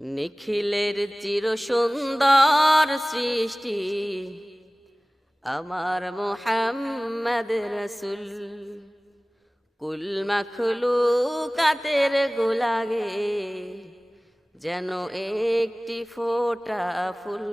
নিখিলের চির সুন্দর সৃষ্টি, আমার মোহাম্মদ রসুল। কুল মাখলু কাতের গোলাগে যেন একটি ফোটা ফুল।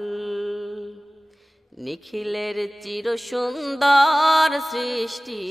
নিখিলের চির সুন্দর সৃষ্টি,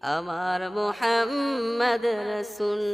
আমার মোহাম্মদ রসুল।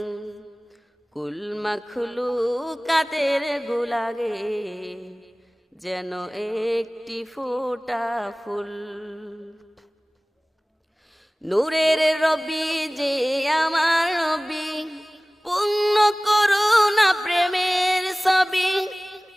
কুল মখলু কাতের গুলাগে, যেন একটি ফোটা ফুল। নূরের রবি যে আমার রবি পূর্ণ করুণা প্রেমের ছবি।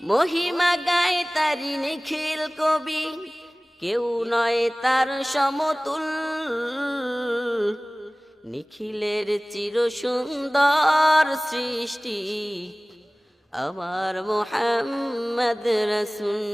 মহিমা গায় তারি নিখিল কবি, কেউ নয় তার সমতুল নিখিলের চির সুন্দর সৃষ্টি, আমার মোহাম্মদ রসুল।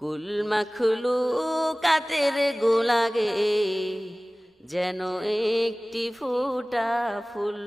কুল মখলু কাতের গোলাগে যেন একটি ফুটা ফুল।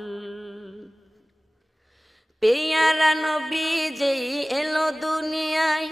পেয়ারা নবী যেই এলো দুনিয়ায়,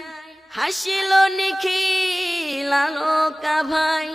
হাসিল নিখিল আলোকা ভাই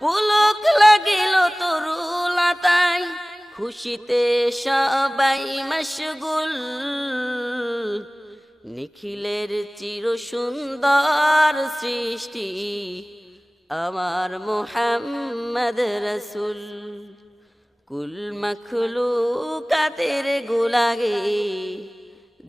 পুলক তরুলাতাই খুশিতে সবাই মশগুল। নিখিলের চির সুন্দর সৃষ্টি আমার মোহাম্মদ রসুল। কুল মখলু কাতের গোলাগে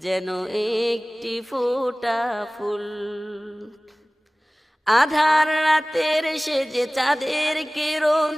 যেন একটি ফোটা ফুল। আধার রাতের সে যে চাঁদের কিরণ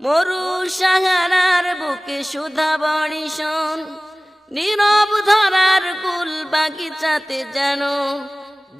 মরু সাহারার বুকে সুধা বড়িশন নীরব ধরার কুল বাগিচাতে যেন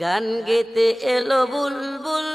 গান গেতে এলো বুলবুল।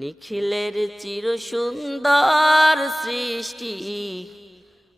নিখিলের চির সুন্দর সৃষ্টি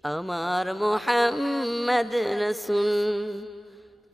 আমার মোহাম্মদ রসুল।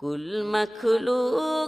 কুল মখলু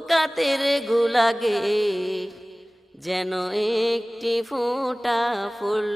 কাতের গুলাগে যেন একটি ফোঁটা ফুল।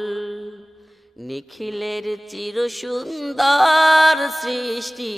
নিখিলের চির সুন্দর সৃষ্টি।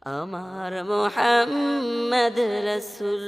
আমার মোহাম্মদ রসুল।